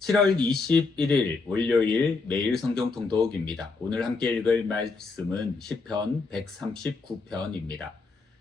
7월 21일 월요일 매일 성경 통독입니다. 오늘 함께 읽을 말씀은 시편 139편입니다.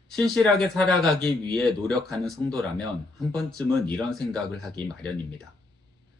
신실하게 살아가기 위해 노력하는 성도라면 한 번쯤은 이런 생각을 하기 마련입니다.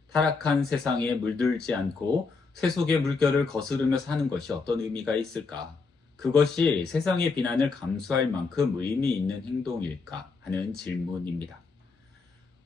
타락한 세상에 물들지 않고 세속의 물결을 거스르며 사는 것이 어떤 의미가 있을까? 그것이 세상의 비난을 감수할 만큼 의미 있는 행동일까 하는 질문입니다.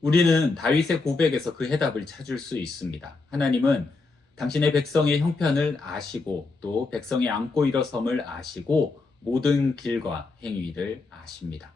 우리는 다윗의 고백에서 그 해답을 찾을 수 있습니다. 하나님은 당신의 백성의 형편을 아시고 또 백성의 안고 일어섬을 아시고 모든 길과 행위를 아십니다.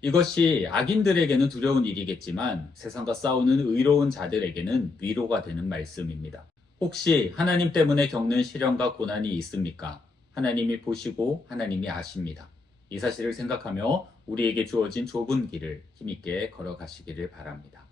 이것이 악인들에게는 두려운 일이겠지만 세상과 싸우는 의로운 자들에게는 위로가 되는 말씀입니다. 혹시 하나님 때문에 겪는 시련과 고난이 있습니까? 하나님이 보시고 하나님이 아십니다. 이 사실을 생각하며 우리에게 주어진 좁은 길을 힘있게 걸어가시기를 바랍니다.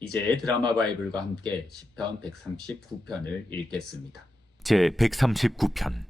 이제 드라마 바이블과 함께 시편 139편을 읽겠습니다. 제 139편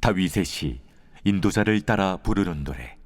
다윗의 시 인도자를 따라 부르는 노래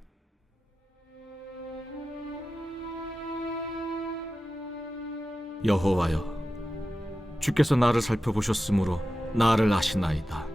여호와여 주께서 나를 살펴보셨으므로 나를 아시나이다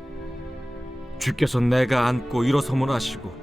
주께서 내가 앉고 일어섬을 아시고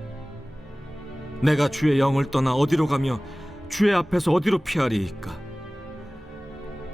내가 주의 영을 떠나 어디로 가며 주의 앞에서 어디로 피하리이까?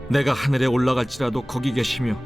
내가 하늘에 올라갈지라도 거기 계시며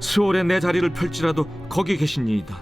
스월에 내 자리를 펼지라도 거기 계시니이다.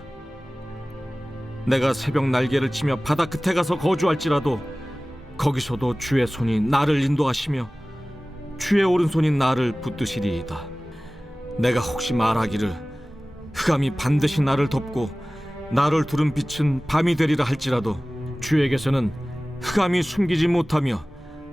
내가 새벽 날개를 치며 바다 끝에 가서 거주할지라도 거기서도 주의 손이 나를 인도하시며 주의 오른손이 나를 붙드시리이다. 내가 혹시 말하기를 흑암이 반드시 나를 덮고 나를 두른 빛은 밤이 되리라 할지라도 주에게서는 흑암이 숨기지 못하며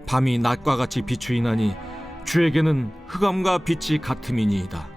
밤이 낮과 같이 비추이나니 주에게는 흑암과 빛이 같음이니이다.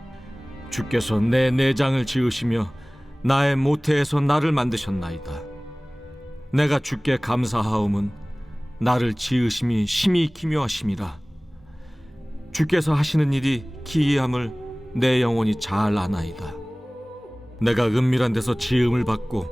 주께서 내 내장을 지으시며 나의 모태에서 나를 만드셨나이다. 내가 주께 감사하옴은 나를 지으심이 심히 기묘하심이라. 주께서 하시는 일이 기이함을 내 영혼이 잘 아나이다. 내가 은밀한 데서 지음을 받고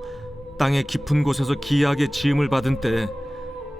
땅의 깊은 곳에서 기이하게 지음을 받은 때에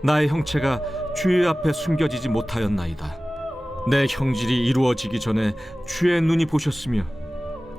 나의 형체가 주의 앞에 숨겨지지 못하였나이다. 내 형질이 이루어지기 전에 주의 눈이 보셨으며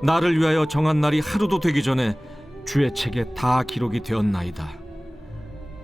나를 위하여 정한 날이 하루도 되기 전에 주의 책에 다 기록이 되었나이다.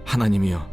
하나님이여,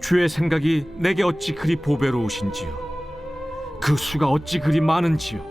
주의 생각이 내게 어찌 그리 보배로우신지요. 그 수가 어찌 그리 많은지요.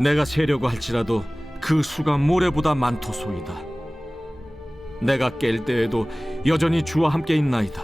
내가 세려고 할지라도 그 수가 모래보다 많도소이다. 내가 깰 때에도 여전히 주와 함께 있나이다.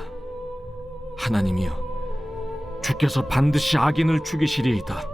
하나님이여, 주께서 반드시 악인을 죽이시리이다.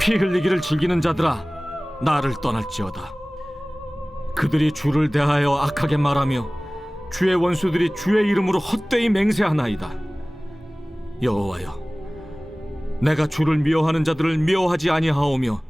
피 흘리기를 즐기는 자들아, 나를 떠날지어다. 그들이 주를 대하여 악하게 말하며 주의 원수들이 주의 이름으로 헛되이 맹세하나이다. 여호와여, 내가 주를 미워하는 자들을 미워하지 아니하오며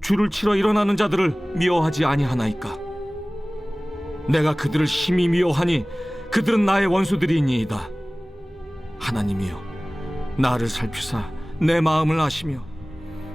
주를 치러 일어나는 자들을 미워하지 아니하나이까 내가 그들을 심히 미워하니 그들은 나의 원수들이니이다. 하나님이여 나를 살피사 내 마음을 아시며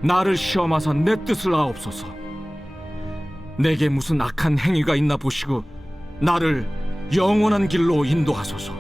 나를 시험하사 내 뜻을 아옵소서. 내게 무슨 악한 행위가 있나 보시고 나를 영원한 길로 인도하소서.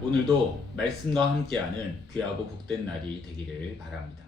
오늘도 말씀과 함께하는 귀하고 복된 날이 되기를 바랍니다.